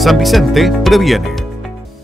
San Vicente previene.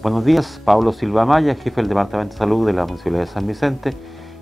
Buenos días, Pablo Silva Maya, jefe del Departamento de Salud de la Municipalidad de San Vicente.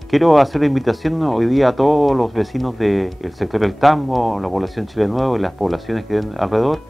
Quiero hacer una invitación hoy día a todos los vecinos del sector del Tambo, la población Chile Nuevo y las poblaciones que den alrededor.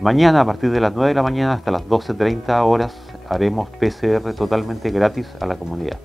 Mañana, a partir de las 9 de la mañana hasta las 12.30 horas, haremos PCR totalmente gratis a la comunidad.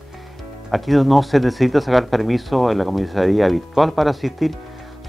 Aquí no se necesita sacar permiso en la comisaría virtual para asistir,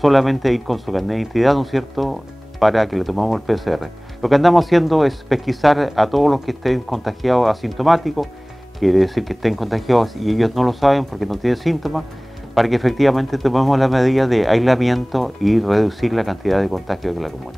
solamente ir con su carnet de identidad, ¿no es cierto?, para que le tomemos el PCR. Lo que andamos haciendo es pesquisar a todos los que estén contagiados asintomáticos, quiere decir que estén contagiados y ellos no lo saben porque no tienen síntomas, para que efectivamente tomemos la medida de aislamiento y reducir la cantidad de contagios de la comuna.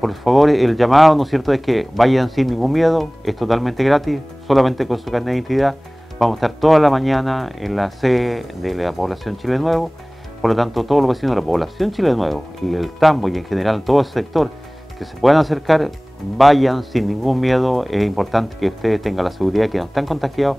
Por favor, el llamado, ¿no es cierto?, es que vayan sin ningún miedo, es totalmente gratis, solamente con su carnet de identidad. Vamos a estar toda la mañana en la sede de la población Chile Nuevo, por lo tanto, todos los vecinos de la población Chile Nuevo y el Tambo y en general todo el sector que se puedan acercar, vayan sin ningún miedo. Es importante que ustedes tengan la seguridad que no están contagiados,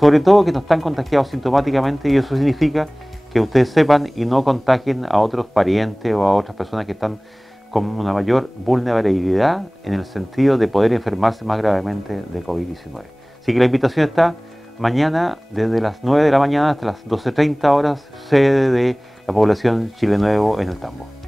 sobre todo que no están contagiados sintomáticamente y eso significa que ustedes sepan y no contagien a otros parientes o a otras personas que están con una mayor vulnerabilidad en el sentido de poder enfermarse más gravemente de COVID-19. Así que la invitación está mañana desde las 9 de la mañana hasta las 12.30 horas, sede de la población Chile Nuevo en el Tambo.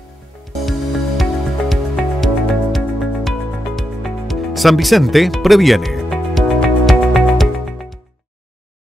San Vicente previene.